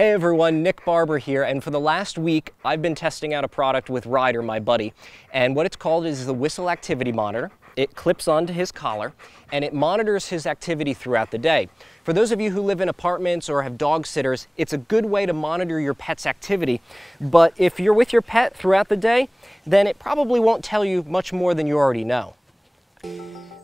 Hey everyone, Nick Barber here, and for the last week I've been testing out a product with Ryder, my buddy, and what it's called is the Whistle Activity Monitor. It clips onto his collar and it monitors his activity throughout the day. For those of you who live in apartments or have dog sitters, it's a good way to monitor your pet's activity, but if you're with your pet throughout the day, then it probably won't tell you much more than you already know.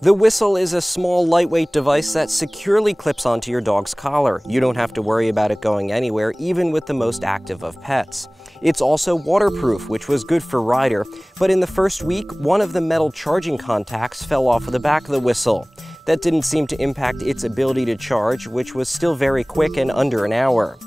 The whistle is a small, lightweight device that securely clips onto your dog's collar. You don't have to worry about it going anywhere, even with the most active of pets. It's also waterproof, which was good for Ryder, but in the first week, one of the metal charging contacts fell off of the back of the whistle. That didn't seem to impact its ability to charge, which was still very quick and under an hour.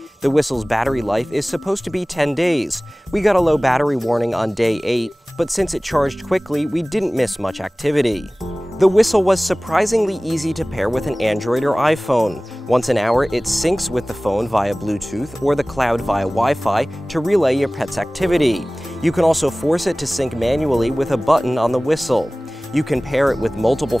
The whistle's battery life is supposed to be 10 days. We got a low battery warning on day 8, but since it charged quickly, we didn't miss much activity. The whistle was surprisingly easy to pair with an Android or iPhone. Once an hour, it syncs with the phone via Bluetooth or the cloud via Wi-Fi to relay your pet's activity. You can also force it to sync manually with a button on the whistle. You can pair it with multiple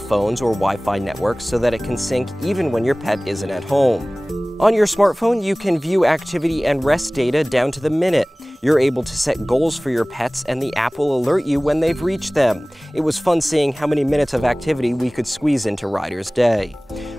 phones or Wi-Fi networks so that it can sync even when your pet isn't at home. On your smartphone, you can view activity and rest data down to the minute. You're able to set goals for your pets and the app will alert you when they've reached them. It was fun seeing how many minutes of activity we could squeeze into Ryder's day.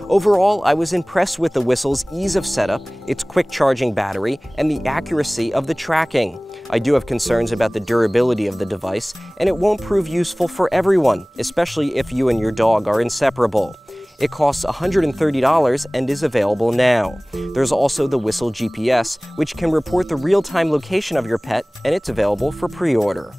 Overall, I was impressed with the whistle's ease of setup, its quick charging battery, and the accuracy of the tracking. I do have concerns about the durability of the device, and it won't prove useful for everyone, especially if you and your dog are inseparable. It costs $130 and is available now. There's also the Whistle GPS, which can report the real-time location of your pet, and it's available for pre-order.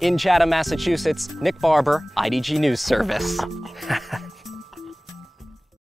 In Chatham, Massachusetts, Nick Barber, IDG News Service.